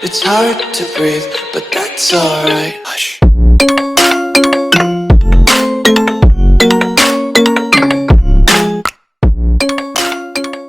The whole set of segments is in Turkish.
It's hard to breathe, but that's alright. Hush.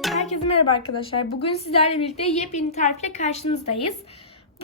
Herkese merhaba arkadaşlar. Bugün sizlerle birlikte yepyeni tarifle karşınızdayız.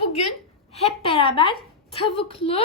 Bugün hep beraber tavuklu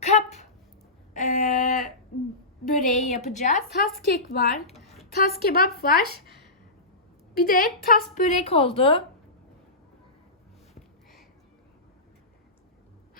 kap eee, böreği yapacağız. Tas kek var, tas kebap var. Bir de tas börek oldu.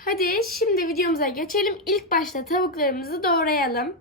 Hadi şimdi videomuza geçelim. İlk başta tavuklarımızı doğrayalım.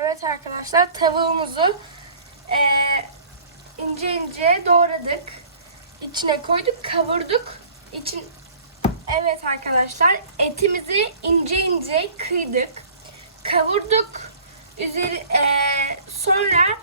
Evet arkadaşlar tavuğumuzu eee, ince ince doğradık. İçine koyduk, kavurduk. İçin Evet arkadaşlar etimizi ince ince kıydık. Kavurduk. Üzeri eee, sonra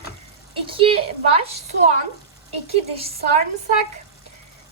iki baş soğan, iki diş sarımsak,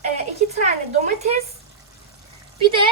eee, iki tane domates, bir de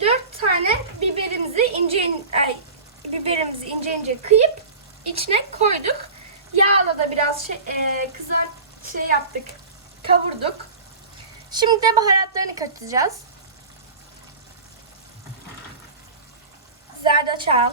dört tane biberimizi ince in- ay, biberimizi ince ince kıyıp içine koyduk. Yağla da biraz şey, e, kızart şey yaptık. Kavurduk. Şimdi de baharatlarını katacağız. Zerdeçal.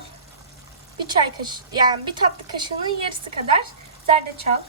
Bir çay kaşığı yani bir tatlı kaşığının yarısı kadar zerdeçal.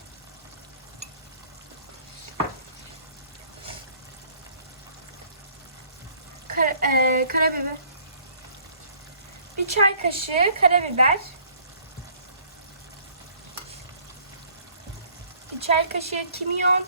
Kara, e, karabiber. Bir çay kaşığı karabiber. Çay kaşığı kimyon.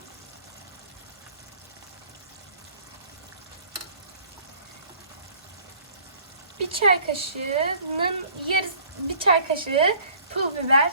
Bir çay kaşığının yarısı, bir çay kaşığı pul biber.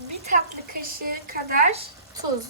Bir tatlı kaşığı kadar tuz.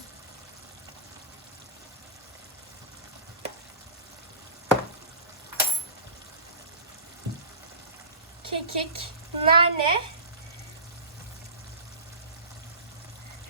Kekik, nane,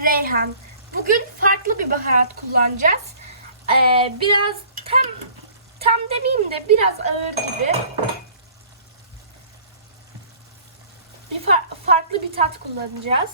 reyhan. Bugün farklı bir baharat kullanacağız. Ee, biraz tam tam demeyeyim de biraz ağır gibi. Bir fa- farklı bir tat kullanacağız.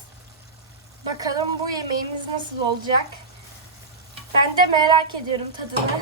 Bakalım bu yemeğimiz nasıl olacak. Ben de merak ediyorum tadını.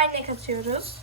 Nane katıyoruz.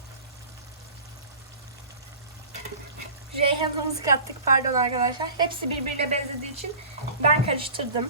Reyhanımızı kattık pardon arkadaşlar. Hepsi birbirine benzediği için ben karıştırdım.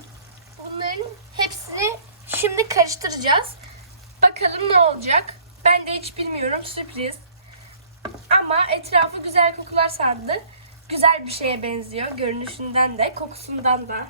Bunların hepsini şimdi karıştıracağız. Bakalım ne olacak. Ben de hiç bilmiyorum sürpriz. Ama etrafı güzel kokular sardı. Güzel bir şeye benziyor görünüşünden de kokusundan da.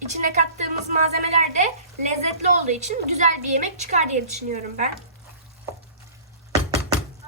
İçine kattığımız malzemeler de lezzetli olduğu için güzel bir yemek çıkar diye düşünüyorum ben.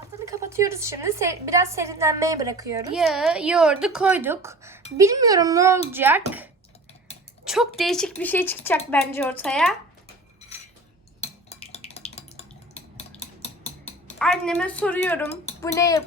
Altını kapatıyoruz şimdi. Se- biraz serinlenmeye bırakıyoruz. Yağı, yoğurdu koyduk. Bilmiyorum ne olacak. Çok değişik bir şey çıkacak bence ortaya. Anneme soruyorum. Bu ne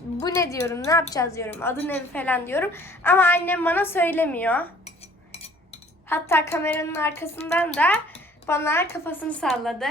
bu ne diyorum? Ne yapacağız diyorum. Adı ne falan diyorum. Ama annem bana söylemiyor. Hatta kameranın arkasından da bana kafasını salladı.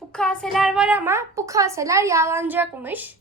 Bu kaseler var ama bu kaseler yağlanacakmış.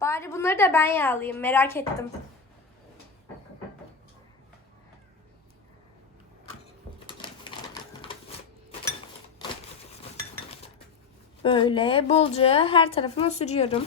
Bari bunları da ben yağlayayım merak ettim. Böyle bolca her tarafına sürüyorum.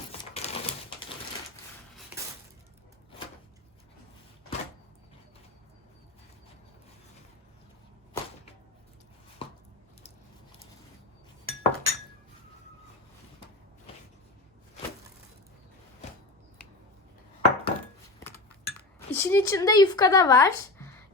İçin içinde yufka da var.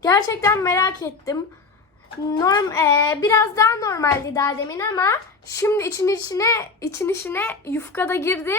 Gerçekten merak ettim. Norm e, biraz daha normaldi daha demin ama şimdi için içine için içine yufka da girdi.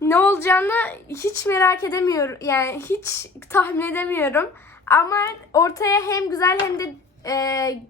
Ne olacağını hiç merak edemiyorum. Yani hiç tahmin edemiyorum. Ama ortaya hem güzel hem de e,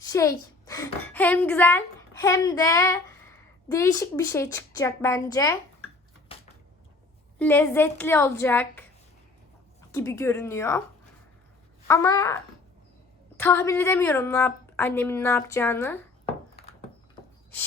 şey hem güzel hem de değişik bir şey çıkacak bence. Lezzetli olacak gibi görünüyor. Ama tahmin edemiyorum ne yap annemin ne yapacağını.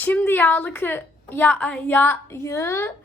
Şimdi yağlı kı ya yağı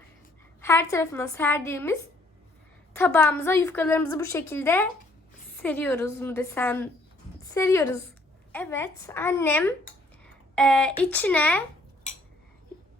her tarafına serdiğimiz tabağımıza yufkalarımızı bu şekilde seriyoruz mu desem seriyoruz. Evet annem e, içine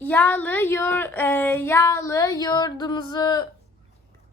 yağlı yoğur, e, yağlı yoğurdumuzu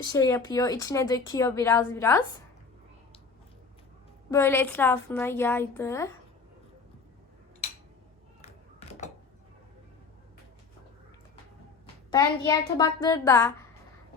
şey yapıyor, içine döküyor biraz biraz. Böyle etrafına yaydı. Ben diğer tabakları da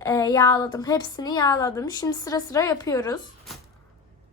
e, yağladım. Hepsini yağladım. Şimdi sıra sıra yapıyoruz.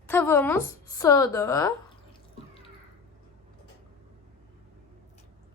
Tavuğumuz soğudu.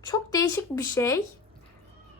Çok değişik bir şey.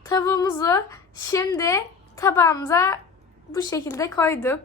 Tavuğumuzu şimdi tabağımıza bu şekilde koyduk.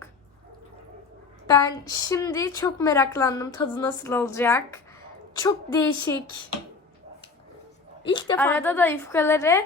Ben şimdi çok meraklandım tadı nasıl olacak. Çok değişik. İlk defa arada da yufkaları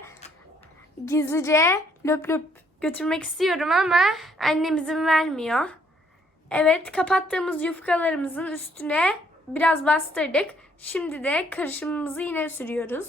gizlice löp löp götürmek istiyorum ama annem izin vermiyor. Evet kapattığımız yufkalarımızın üstüne biraz bastırdık. Şimdi de karışımımızı yine sürüyoruz.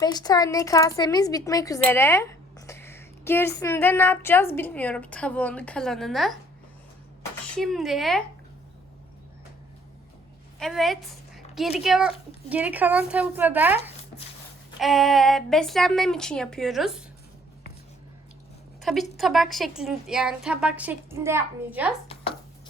Beş tane kasemiz bitmek üzere. Gerisinde ne yapacağız bilmiyorum tavuğun kalanını. Şimdi evet geri kalan, geri kalan tavukla da eee, beslenmem için yapıyoruz. Tabi tabak şeklinde yani tabak şeklinde yapmayacağız.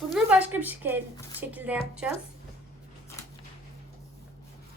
Bunu başka bir şekilde yapacağız.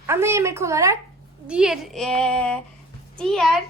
Ana yemek olarak diğer eee, diğer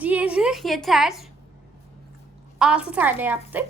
diğeri yeter. 6 tane yaptık.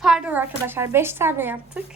Pardon arkadaşlar 5 tane yaptık.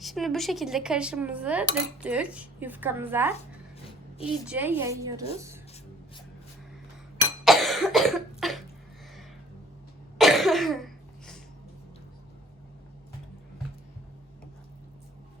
Şimdi bu şekilde karışımımızı döktük yufkamıza. İyice yayıyoruz.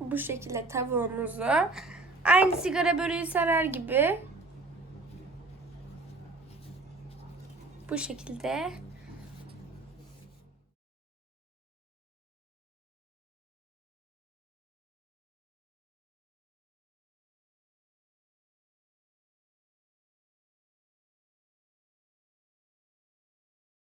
bu şekilde tavuğumuzu aynı sigara böreği sarar gibi bu şekilde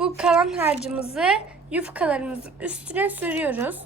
bu kalan harcımızı yufkalarımızın üstüne sürüyoruz.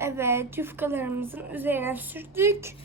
Evet, yufkalarımızın üzerine sürdük.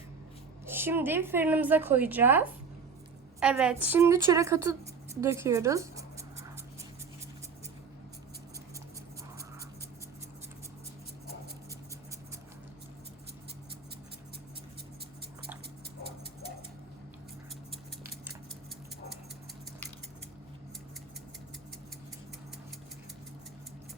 Şimdi fırınımıza koyacağız. Evet, şimdi çörek otu döküyoruz.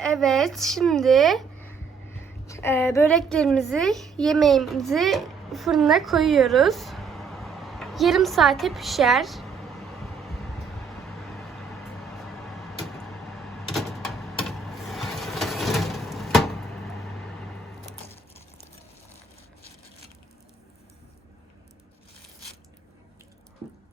Evet, şimdi e, böreklerimizi, yemeğimizi fırına koyuyoruz. Yarım saate pişer.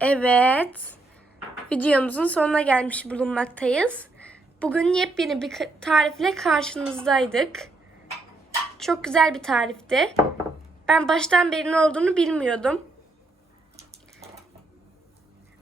Evet. Videomuzun sonuna gelmiş bulunmaktayız. Bugün yepyeni bir tarifle karşınızdaydık. Çok güzel bir tarifti. Ben baştan beri ne olduğunu bilmiyordum.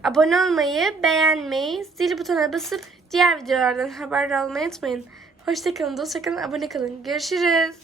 Abone olmayı, beğenmeyi, zil butonuna basıp diğer videolardan haberdar olmayı unutmayın. Hoşçakalın, dostça kalın, abone kalın. Görüşürüz.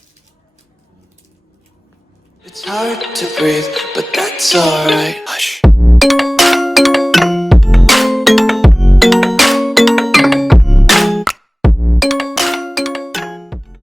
It's hard to breathe, but that's alright. Hush.